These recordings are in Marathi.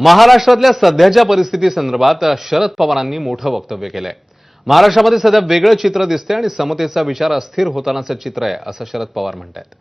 महाराष्ट्रातल्या सध्याच्या परिस्थितीसंदर्भात शरद पवारांनी मोठं वक्तव्य केलंय. महाराष्ट्रामध्ये सध्या वेगळं चित्र दिसतंय आणि समतेचा विचार अस्थिर होतानाचं चित्र आहे असं शरद पवार म्हणतात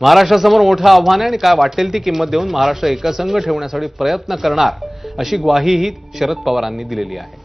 महाराष्ट्रासमोर मोठं आव्हान आहे आणि काय वाटेल ती किंमत देऊन महाराष्ट्र एकसंघ ठेवण्यासाठी प्रयत्न करणार अशी ग्वाहीही शरद पवारांनी दिलेली आहे.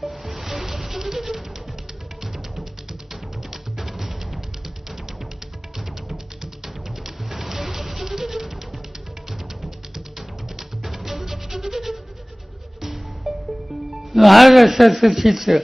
महाराष्ट्राचं चित्र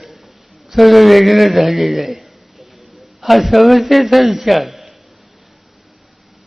थोडं वेगळं झालेलं आहे. हा समस्येचा विचार.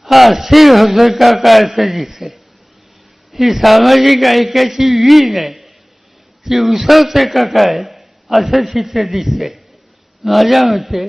हा अस्थिर होतो का काय असं दिसतंय. ही सामाजिक ऐक्याची वीण आहे. ती उसवते का काय असं चित्र दिसतंय. माझ्या मते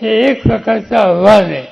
हे एक प्रकारचं आव्हान आहे.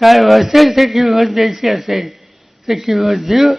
काय वाचेल तर किंमत द्यायची असेल तर किंमत देऊ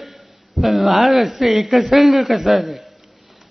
पण महाराष्ट्र एकसंघ कसा नाही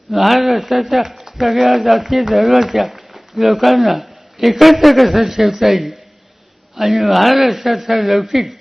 महाराष्ट्राच्या सगळ्या जाती धर्माच्या लोकांना एकत्र कसं ठेवता येईल? आणि महाराष्ट्राचा लौकिक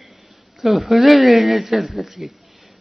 तो फुलं देण्याच्यासाठी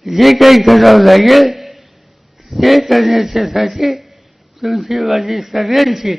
जे काही करावं लागेल ते करण्याच्यासाठी तुमची माझी सगळ्यांची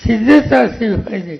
सिद्धता असली पाहिजे.